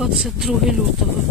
22 лютого.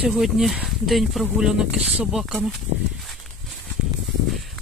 Сьогодні день прогулянок із собаками.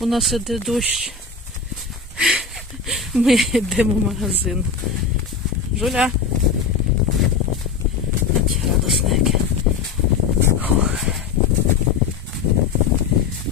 У нас іде дощ. Ми йдемо в магазин. Жуля. Радосники.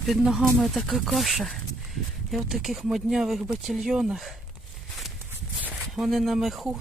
Під ногами така каша. Я в таких моднявих батальйонах. Вони на меху.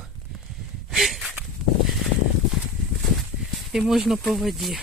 І можна по воді.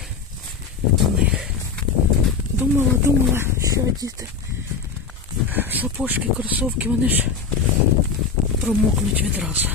Думала, думала, що діти. Сапожки, кросовки, вони ж промокнуть відразу.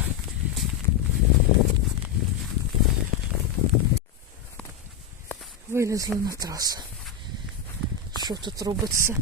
Вилізли на трасу. Що тут робиться?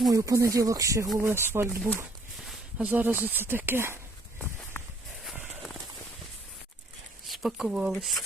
Ой, у понеділок ще голий асфальт був. А зараз оце таке. Спакувались.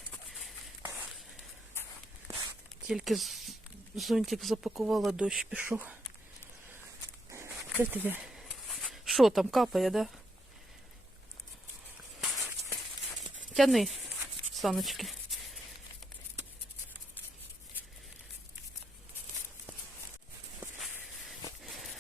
Тільки зонтик запакувала, дощ пішов. Де тебе? Що там капає, да? Тяни, саночки.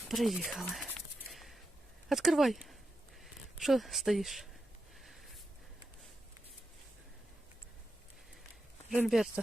Приїхали. Откривай. Що стоїш? Жильберта.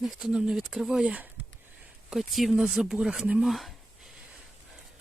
Ніхто нам не відкриває. Котів на заборах нема.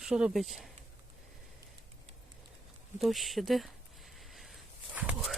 Що робить? Дощ іде. Фух.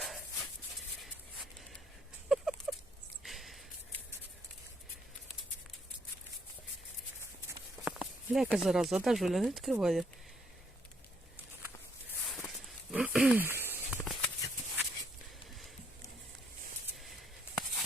Ляка зараза, да, Жуля, не відкриває.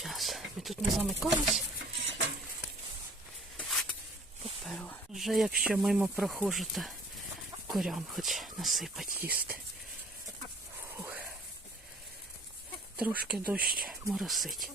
Зараз, ми тут не замикались. Поперла. Вже якщо мимо прохожу, то курям хоч насипать їсти. Фух. Трошки дощ моросить.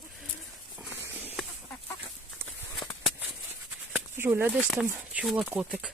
Жуля, десь там чула котик.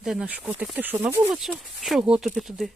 Де наш котик? Ти що, на вулицю? Чого тобі туди?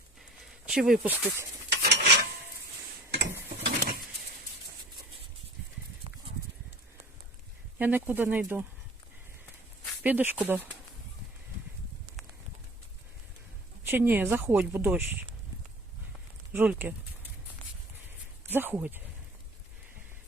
Чи випустить? Я нікуди не йду. Підеш куди? Чи ні, заходь, бо дощ. Жульки. Заходь.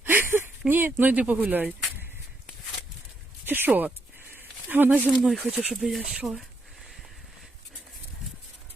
Ні, ну йди погуляй. Чи що? Вона зі мною хоче, щоб я йшла.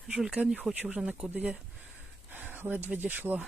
Жулька не хочу вже нікуди, я ледве дійшла.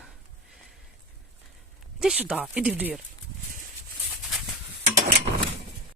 Іди сюди, іди в двір.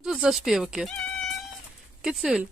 Тут за співки. Кицюль.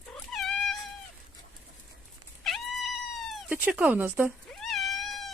Ти чекав нас, да?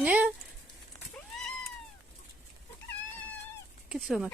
Ні? Кицюнок.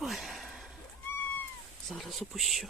Ой. Зараз опущу.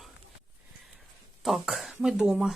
Так, ми вдома.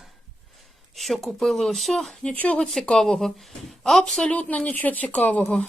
Що купили ось? Нічого цікавого. Абсолютно нічого цікавого.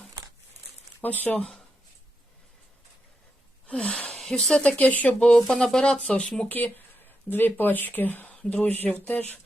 Ось. І все таке, щоб понабиратися, ось муки, дві пачки, дрожжів теж.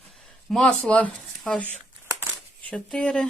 Масла аж 4.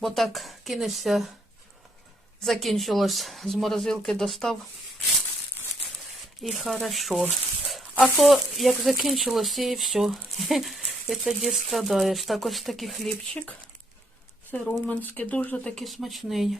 Бо так кинешся, закінчилось, з морозилки достав. І хорошо. А то, як закінчилось, і все. І тоді страдаєш. Так ось такий хлібчик. Це руманський, дуже такий смачний.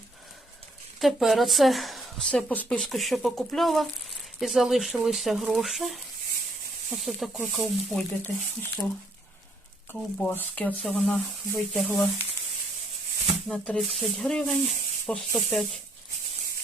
Тепер оце все по списку, що покупляла. І залишилися гроші. Оце такий ковбой, де ти? Ковбаски. Оце вона витягла на 30 гривень по 105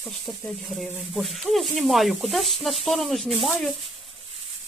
по 105 гривень. Боже, що я знімаю? Кудись на сторону знімаю.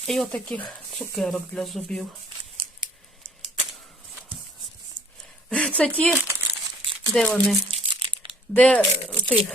І отаких цукерок для зубів. Це ті, де вони? Де тих?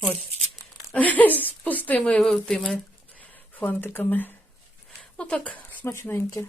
Ось. З пустими тими фантиками. Ну так, смачненькі.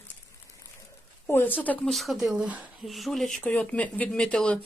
Ой, це так ми сходили з Жулечкою, отмі- відмітили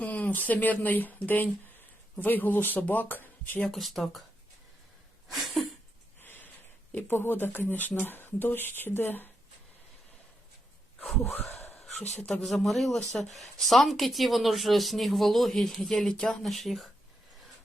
м, Всемирний день вигулу собак, чи якось так. І погода, звісно, дощ іде. Фух, щось я так заморилася. Санки ті, воно ж сніг вологий, єлі тягнеш їх.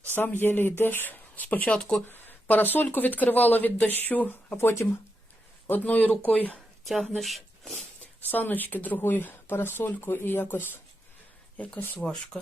Сам єлі йдеш. Спочатку парасольку відкривала від дощу, а потім одною рукою тягнеш саночки, другою парасольку і якось, якось важко.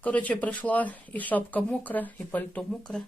Коротше, прийшла і шапка мокра, і пальто мокре.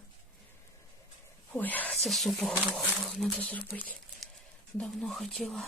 Ой, це супу горохового треба зробити. Давно хотіла.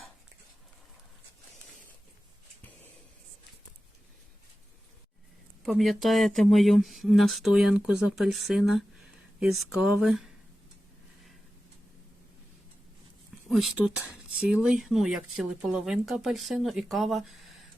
Пам'ятаєте мою настоянку з апельсина із кави? Ось тут цілий, ну як цілий половинка апельсину і кава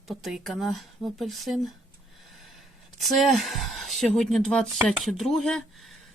потикана в апельсин. Це сьогодні 22,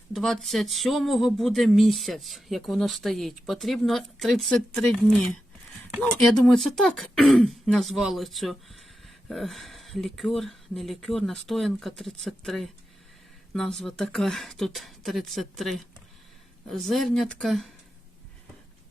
27 буде місяць, як воно стоїть. Потрібно 33 дні. Ну, я думаю, це так назвали цю е, лікер, не лікер, настоянка 33. Назва така. Тут 33 зернятка.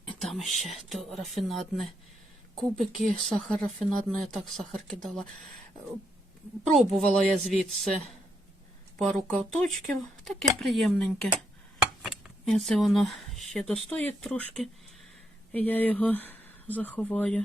І там ще то рафінадне кубики, сахар рафінадний, я так сахар кидала. Пробувала я звідси пару ковточків, таке приємненьке. І це воно ще достоїть трошки. І я його заховаю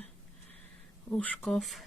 у шкаф.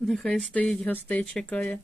Нехай стоїть, гостей чекає.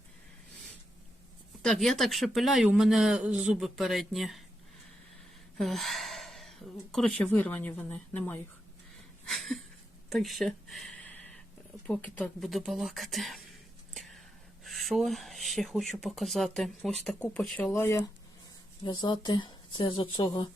Так, я так шепеляю, у мене зуби передні. Е, Коротше, вирвані вони, нема їх. Так що, поки так буду балакати. Що ще хочу показати? Ось таку почала я в'язати. Це з оцього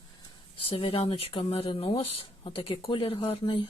северяночка меринос. Отакий колір гарний.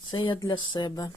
Це я для себе.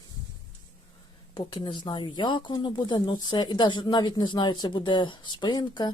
Поки не знаю, як воно буде. Ну це. І навіть, не знаю, це буде спинка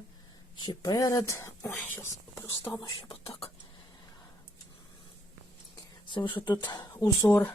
чи перед. Ой, зараз простану ще отак. Це вже тут узор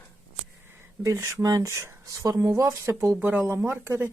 більш-менш сформувався, поубирала маркери,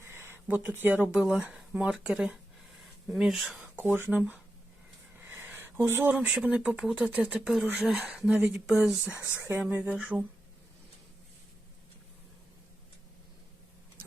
бо тут я робила маркери між кожним узором, щоб не попутати. Тепер уже навіть без схеми в'яжу.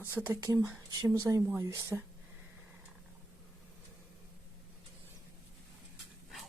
Це таким, чим займаюся.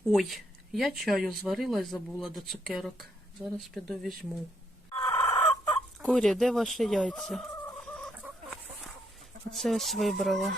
Ой, я чаю зварила і забула до цукерок. Зараз піду візьму. Курі, де ваші яйця? Оце ось вибрала.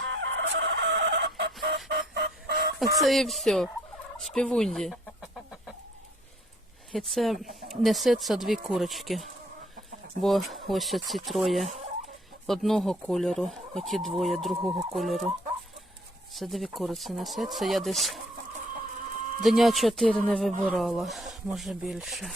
Оце і все. Співунді. І це несеться дві курочки. Бо ось оці троє одного кольору, оті двоє другого кольору. Це дві куриці несеться. Я десь дня чотири не вибирала, може більше.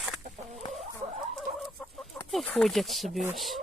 І ходять собі ось.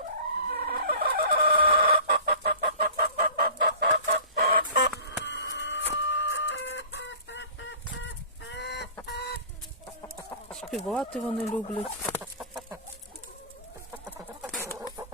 Співати вони люблять.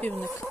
Півник.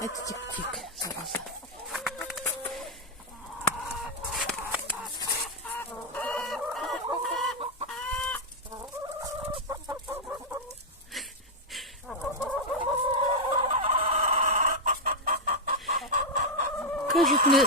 А тік-тік зараз. Кажуть, не,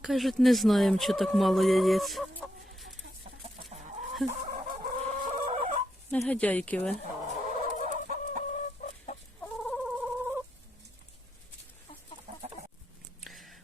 кажуть, не знаємо, що так мало яєць. Негодяйки ви.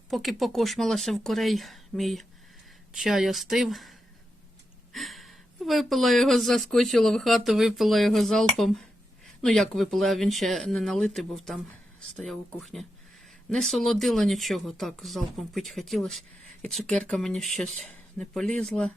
Поки покошмалася в курей, мій чай остив. Випила його, заскочила в хату, випила його залпом. Ну, як випила, а він ще не налитий був там, стояв у кухні. Не солодила нічого, так, залпом пить хотілося. І цукерка мені щось не полізла.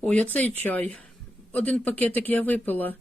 Ой, а цей чай. Один пакетик я випила.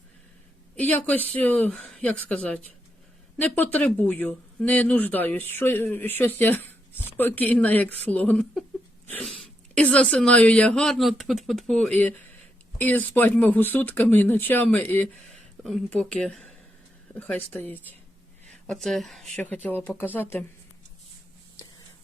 І якось, е, як сказати, не потребую, не нуждаюсь. Що, щось я спокійна, як слон. І засинаю я гарно, тьфу-тьфу-тьфу, і, і спать можу сутками і ночами, і поки хай стоїть. Оце що хотіла показати.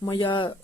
Моя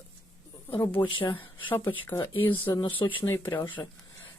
робоча шапочка із носочної пряжі.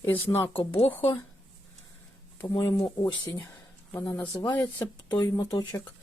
Із Нако Бохо, по-моєму, осінь. вона називається, той моточок.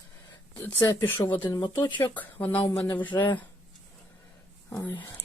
Це пішов один моточок, вона у мене вже,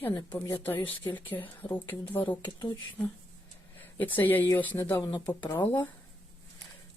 я не пам'ятаю скільки років, два роки точно. І це я її ось недавно попрала.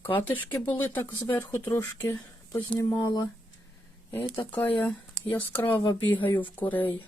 Катишки були так зверху трошки познімала. І така я яскрава бігаю в курей.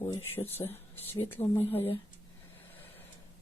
Ой, що це? Світло мигає.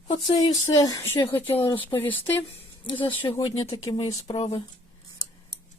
Оце і все, що я хотіла розповісти за сьогодні такі мої справи.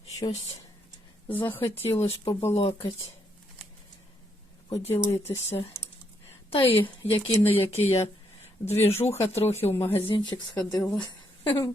Щось захотілось побалакати, поділитися. Та і який не який я двіжуха трохи в магазинчик сходила.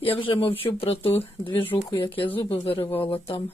Я вже мовчу про ту двіжуху, як я зуби виривала. Там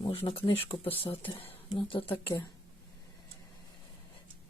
можна книжку писати. Ну, то таке.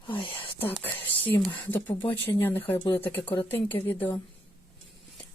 Ой, так, всім до побачення. Нехай буде таке коротеньке відео,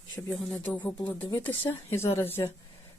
щоб його недовго було дивитися. І зараз я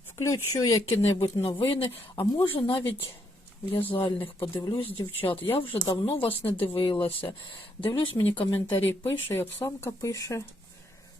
включу які-небудь новини, а може навіть в'язальних подивлюсь, дівчат. Я вже давно вас не дивилася. Дивлюсь, мені коментарі пише, і Оксанка пише,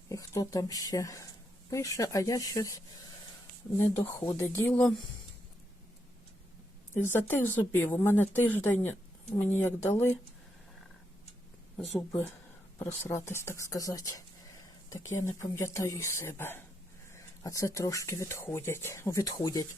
і хто там ще пише, а я щось не доходить. Діло із-за тих зубів. У мене тиждень мені як дали зуби просратись, так сказати. Так я не пам'ятаю себе. А це трошки відходять. Ну, Відходять.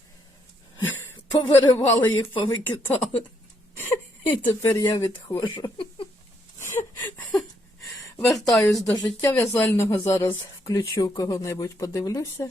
Повиривали їх, повикидали. І тепер я відходжу. Вертаюсь до життя в'язального. Зараз включу кого-небудь, подивлюся.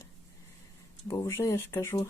Бо вже, я ж кажу,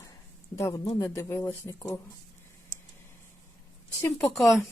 давно не дивилась нікого. Всім пока.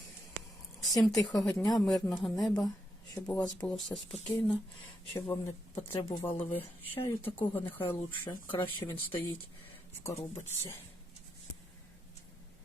Всім тихого дня, мирного неба, щоб у вас було все спокійно, щоб вам не потребували ви чаю такого, нехай лучше. Краще він стоїть в коробочці.